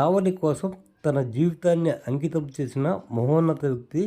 కావలి కోసం తన జీవితాన్ని అంకితం చేసిన మహోన్నత వ్యక్తి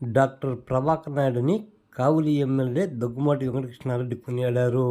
డాక్టర్ ప్రభాకర్ నాయుడుని కావలి ఎమ్మెల్యే దగ్గుమాటి వెంకటకృష్ణారెడ్డి కొనియాడారు.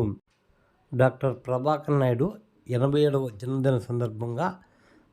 డాక్టర్ ప్రభాకర్ నాయుడు ఎనభై ఏడవ జన్మదిన సందర్భంగా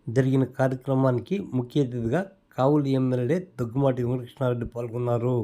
జరిగిన కార్యక్రమానికి ముఖ్య అతిథిగా కావలి ఎమ్మెల్యే దగ్గుమాటి వెంకటకృష్ణారెడ్డి పాల్గొన్నారు.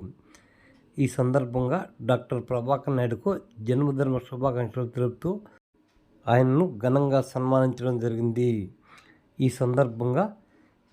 ఈ సందర్భంగా డాక్టర్ ప్రభాకర్ నాయుడుకు జన్మదిన శుభాకాంక్షలు తెలుపుతూ ఆయనను ఘనంగా సన్మానించడం జరిగింది. ఈ సందర్భంగా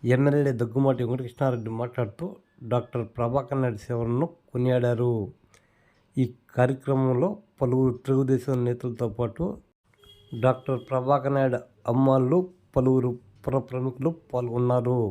ఎమ్మెల్యే దగ్గుమాటి వెంకటకృష్ణారెడ్డి మాట్లాడుతూ డాక్టర్ ప్రభాకర్ నాయుడు సేవలను కొనియాడారు. ఈ కార్యక్రమంలో పలువురు తెలుగుదేశం నేతలతో పాటు డాక్టర్ ప్రభాకర్ నాయుడు అమ్మాళ్ళు పలువురు పుర ప్రముఖులు పాల్గొన్నారు.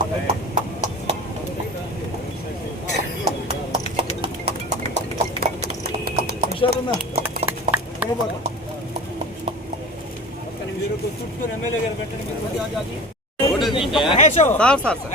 విషాదన్నా Gopala sir sir sir.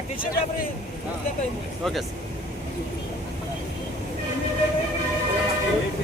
Okay sir.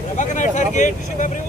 Prabhakar Naidu సార్కి టిష్యూ పేపర్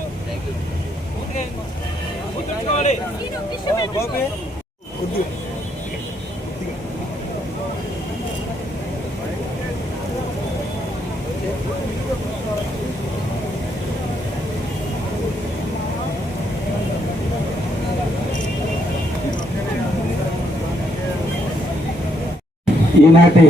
ఈనాటి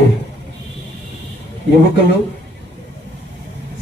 యువకులు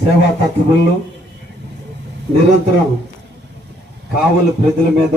సేవా తత్వములు నిరంతరం కావలి ప్రజల మీద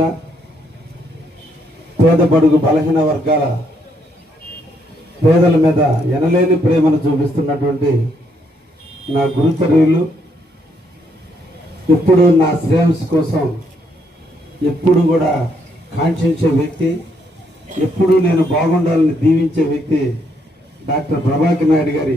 పేద బడుగు బలహీన వర్గాల పేదల మీద ఎనలేని ప్రేమను చూపిస్తున్నటువంటి నా గురుచర్యులు. ఎప్పుడు నా శ్రేయస్ కోసం ఎప్పుడు కూడా కాంక్షించే వ్యక్తి ఎప్పుడు నేను బాగుండాలని దీవించే వ్యక్తి డాక్టర్ ప్రభాకర్ నాయుడు గారి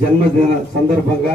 జన్మదిన సందర్భంగా.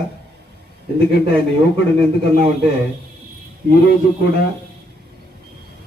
ఎందుకంటే ఆయన యువకుడిని ఎందుకన్నామంటే ఈరోజు కూడా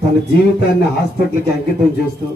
తన జీవితాన్ని హాస్పిటల్కి అంకితం చేస్తూ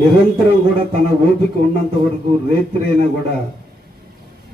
నిరంతరం కూడా తన ఓపిక ఉన్నంత వరకు రేత్రైనా కూడా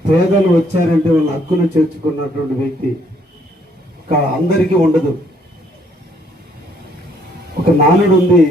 పేదలు వచ్చారంటే వాళ్ళ హక్కును చేర్చుకున్నటువంటి వ్యక్తి ఒక అందరికీ ఉండదు. ఒక నానుడు ఉంది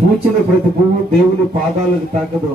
పూచిన ప్రతి పువ్వు దేవుని పాదాలకు తాకదు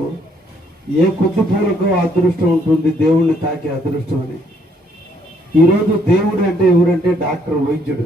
ఏ కొద్ది పూలకు అదృష్టం ఉంటుంది దేవుణ్ణి తాకే అదృష్టం అని. ఈరోజు దేవుడు అంటే ఎవరంటే డాక్టర్ వైద్యుడు.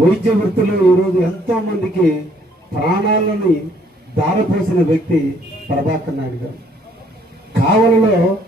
వైద్య వృత్తిలో ఈరోజు ఎంతో మందికి ప్రాణాలని దారపోసిన వ్యక్తి ప్రభాకర్ నాయుడు గారు. కావలలో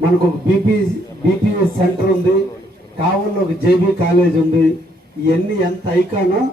మనకు ఒక బీపీ బీపీఎస్ సెంటర్ ఉంది కావల్లో ఒక జేబీ కాలేజ్ ఉంది. ఇవన్నీ ఎంత ఐకానో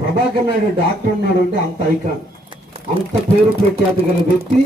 ప్రభాకర్ నాయుడు డాక్టర్ ఉన్నాడు అంటే అంత ఐకాన్. అంత పేరు ప్రఖ్యాతి గల వ్యక్తి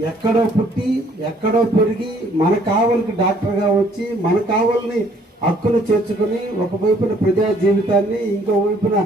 ఎక్కడో పుట్టి ఎక్కడో పెరిగి మన కావలికి డాక్టర్గా వచ్చి మన కావల్ని హక్కును చేర్చుకొని ఒకవైపున ప్రజా జీవితాన్ని ఇంకో వైపున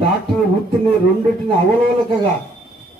డాక్టర్ వృత్తిని రెండింటిని అవలోలకగా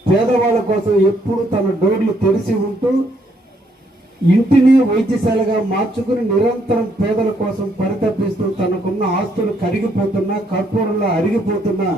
పేదవాళ్ళ కోసం ఎప్పుడు తన డోర్లు తెరిచి ఉంటూ ఇంటిని వైద్యశాలగా మార్చుకుని నిరంతరం పేదల కోసం పరితపిస్తూ తనకున్న ఆస్తులు కరిగిపోతున్నా కర్పూరంలో అరిగిపోతున్నా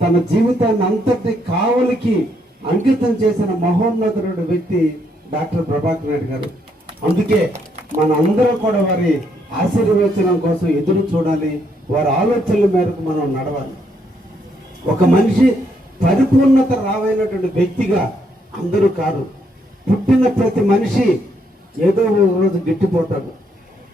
తన జీవితాన్ని అంతటి కావలికి అంకితం చేసిన మహోన్నతుడు వ్యక్తి డాక్టర్ ప్రభాకర్ రెడ్డి గారు. అందుకే మన అందరూ కూడా వారి ఆశీర్వచనం కోసం ఎదురు చూడాలి. వారి ఆలోచనల మేరకు మనం నడవాలి. ఒక మనిషి పరిపూర్ణత రావైనటువంటి వ్యక్తిగా అందరూ కారు. పుట్టిన ప్రతి మనిషి ఏదో ఒక రోజు గట్టిపోతాడు.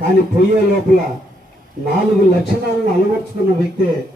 కానీ పోయే లోపల నాలుగు లక్షణాలను అలవర్చుకున్న వ్యక్తే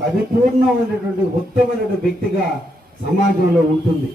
పరిపూర్ణమైనటువంటి ఉత్తమమైనటువంటి వ్యక్తిగా సమాజంలో ఉంటుంది.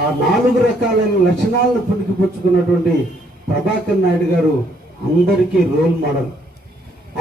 ఆ నాలుగు రకాలైన లక్షణాలను పుణికిపుచ్చుకున్నటువంటి ప్రభాకర్ నాయుడు గారు అందరికీ రోల్ మోడల్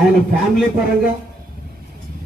ఆయన ఫ్యామిలీ పరంగా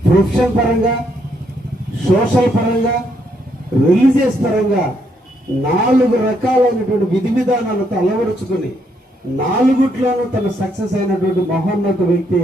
ప్రొఫెషన్ పరంగా సోషల్ పరంగా రిలీజియస్ పరంగా నాలుగు రకాలైనటువంటి విధి విధానాలతో అలవరుచుకొని నాలుగుట్లోనూ తన సక్సెస్ అయినటువంటి మహోన్నత వ్యక్తి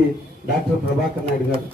డాక్టర్ ప్రభాకర్ నాయుడు గారు.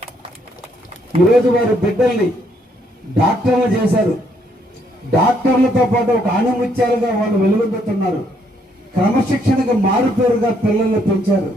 ఈరోజు వారి బిడ్డల్ని డాక్టర్లు చేశారు. డాక్టర్లతో పాటు ఒక ఆణిముత్యాలుగా వాళ్ళు వెలుగొందుతున్నారు. క్రమశిక్షణగా మారుపేరుగా పిల్లల్ని పెంచారు.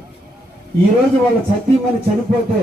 ఈ రోజు వాళ్ళ సతీమణి చనిపోతే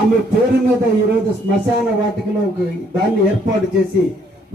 ఆమె పేరు మీద ఈ రోజు శ్మశాన వాటికలో ఒక దాన్ని ఏర్పాటు చేసి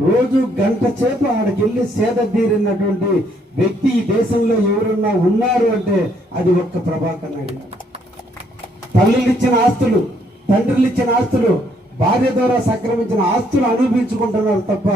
రోజు గంట చేపు ఆడకెళ్ళి వెళ్ళి సేద తీరినటువంటి వ్యక్తి ఈ దేశంలో ఎవరన్నా ఉన్నారు అంటే అది ఒక్క ప్రభాకర్ నాయుడు. తల్లులు ఇచ్చిన ఆస్తులు తండ్రులు ఇచ్చిన ఆస్తులు భార్య ద్వారా సంక్రమించిన ఆస్తులు అనుభవించుకుంటున్నారు తప్ప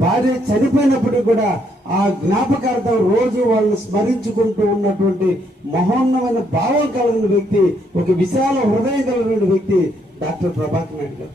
భార్య చనిపోయినప్పటికీ కూడా ఆ జ్ఞాపకార్థం రోజు వాళ్ళని స్మరించుకుంటూ ఉన్నటువంటి మహోన్నమైన భావం కలిగిన వ్యక్తి ఒక విశాల హృదయం కలిగిన వ్యక్తి డాక్టర్ ప్రభాకర్ నాయుడు గారు.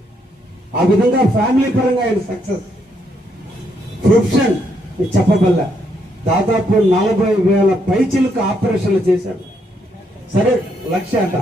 ఆ విధంగా ఫ్యామిలీ పరంగా ఆయన సక్సెస్. ప్రొఫెషన్ చెప్పబల్ల. దాదాపు నలభై వేల పైచిలకు ఆపరేషన్లు చేశాడు. సరే లక్ష అంట.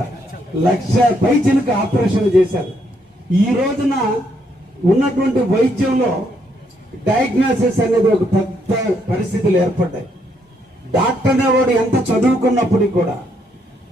లక్ష పైచిలకు ఆపరేషన్లు చేశారు ఈ రోజున ఉన్నటువంటి వైద్యంలో డయాగ్నోసిస్ అనేది ఒక పెద్ద పరిస్థితులు ఏర్పడ్డాయి. డాక్టర్ అనేవాడు ఎంత చదువుకున్నప్పటికీ కూడా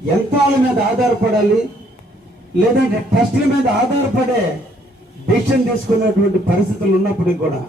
యంత్రాల మీద ఆధారపడాలి లేదంటే టెస్టుల మీద ఆధారపడే డిసిషన్ తీసుకునేటువంటి పరిస్థితులు ఉన్నప్పటికీ కూడా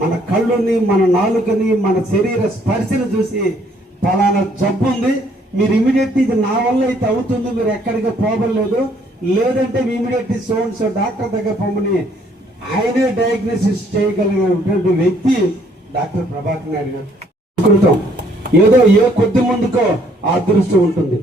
మన కళ్ళుని మన నాలుకని మన శరీర స్పర్శను చూసి పలానా జబ్బు ఉంది మీరు ఇమీడియట్లీ ఇది నా వల్ల అయితే అవుతుంది మీరు ఎక్కడికి పోవలేదు లేదంటే ఇమీడియట్లీ సోన్స్ డాక్టర్ దగ్గర పొమ్మని ఆయనే డయాగ్నోసిస్ చేయగలిగినటువంటి వ్యక్తి డాక్టర్ ప్రభాకర్ నాయుడు గారు. కృతం. ఏదో ఏ కొద్ది ముందుకో ఆ అదృష్టం ఉంటుంది.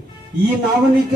ఈ నావనిక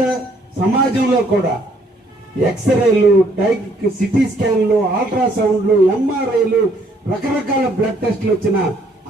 సమాజంలో కూడా ఎక్స్రేలు డైక్ సిటీ స్కాన్లు అల్ట్రాసౌండ్లు ఎంఆర్ఐలు రకరకాల బ్లడ్ టెస్ట్లు వచ్చిన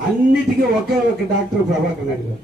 అన్నిటికీ ఒకే ఒక డాక్టర్ ప్రభాకర్ నాయుడు గారు.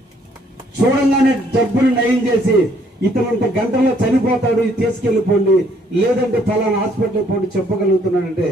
చూడంగానే డబ్బులు నయం చేసి ఇతనంత గంటలో చనిపోతాడు తీసుకెళ్ళిపోండి లేదంటే ఫలానా హాస్పిటల్ పోండి చెప్పగలుగుతున్నాడంటే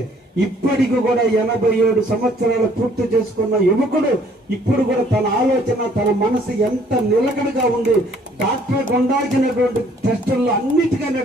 ఇప్పటికి కూడా ఎనభై ఏడు సంవత్సరాలు పూర్తి చేసుకున్న యువకుడు ఇప్పుడు కూడా తన ఆలోచన తన మనసు ఎంత నిలకడగా ఉంది. డాక్టర్ ఉండాల్సినటువంటి టెస్టుల్లో అన్నిటికన్నా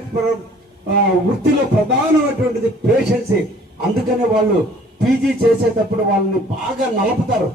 వృత్తిలో ప్రధానమైనటువంటిది పేషెన్సీ అందుకనే వాళ్ళు పీజీ చేసేటప్పుడు వాళ్ళని బాగా నలుపుతారు.